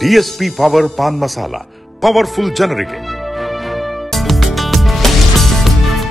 DSP power pan masala powerful ಜನರಿಗೆ.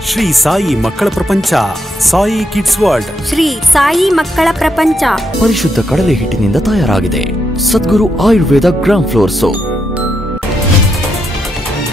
ಶ್ರೀ ಸಾಯಿ ಮಕ್ಕಳ ಪ್ರಪಂಚ ಸಾಯಿ ಕಿಡ್ಸ್ ವರ್ಲ್ಡ್. ಶ್ರೀ ಸಾಯಿ ಮಕ್ಕಳ ಪ್ರಪಂಚ. ಪರಿಶುದ್ಧ ಕಡಲೆ ಹಿಟ್ಟಿನಿಂದ ತಯಾರಾಗಿದೆ. Sadguru Ayurveda gram flour soap.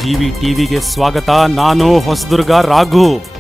TV ಟಿವಿಗೆ ಸ್ವಾಗತ. ನಾನು ಹೊಸದುರ್ಗ ರಾಘು.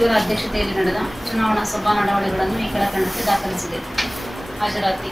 ಇವರ ಅಧ್ಯಕ್ಷತೆಯಲ್ಲಿ ನಡೆದ ಚುನಾವಣಾ ಸಭಾ ನಡಾವಳಿಗಳನ್ನು ಈ ಕೆಳಕಂಡಕ್ಕೆ ದಾಖಲಿಸಿದೆ. ಹಾಜರಾತಿ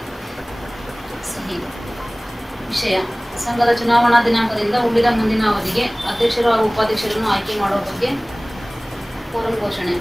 ವಿಷಯ. ಸಂಘದ ಚುನಾವಣಾ ದಿನಾಂಕದಿಂದ ಉಳಿದ ಮುಂದಿನ ಅವಧಿಗೆ ಅಧ್ಯಕ್ಷರು ಹಾಗೂ ಉಪಾಧ್ಯಕ್ಷರನ್ನು ಆಯ್ಕೆ ಮಾಡುವ ಬಗ್ಗೆ ಕೋರಂ ಘೋಷಣೆ.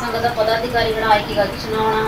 ಸಂಘದ ಪದಾಧಿಕಾರಿಗಳ ಆಯ್ಕೆಗಾಗಿ ಚುನಾವಣಾ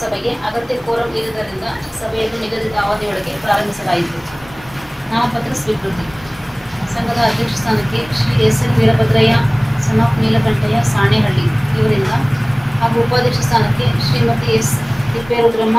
ಸಭೆಗೆ ಅಗತ್ಯ ಕೋರಂ ಇರುವುದರಿಂದ ಸಭೆಯನ್ನು ನಿಗದಿತ ಅವಧಿಯೊಳಗೆ ಪ್ರಾರಂಭಿಸಲಾಯಿತು. ನಾಮಪತ್ರ ಸ್ವೀಕೃತಿ. ಸಂಘದ ಅಧ್ಯಕ್ಷ ಸ್ಥಾನಕ್ಕೆ Shri S N Veerabhadraiah son of Neelakantaiah Sanehalli ಇವರಿಂದ. ಹಾಗೂ ಉಪಾಧ್ಯಕ್ಷ ಸ್ಥಾನಕ್ಕೆ Shrimati S. Thipperudramma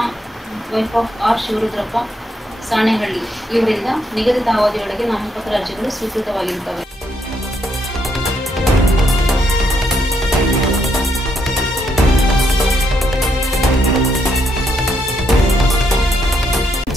wife of R. Shivarudrappa, Sanehalli ಇವರಿಂದ ನಿಗದಿತ ಅವಧಿಯೊಳಗೆ ನಾಮಪತ್ರ ಅರ್ಜಿಗಳು ಸ್ವೀಕೃತವಾಗಿರುತ್ತವೆ.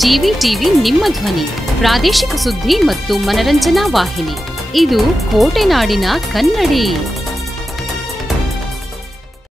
ಜಿವಿ ಟಿವಿ ನಿಮ್ಮ ಧ್ವನಿ. ಪ್ರಾದೇಶಿಕ ಸುದ್ದಿ ಮತ್ತು ಮನರಂಜನಾ ವಾಹಿನಿ. ಇದು ಕೋಟೆನಾಡಿನ ಕನ್ನಡಿ.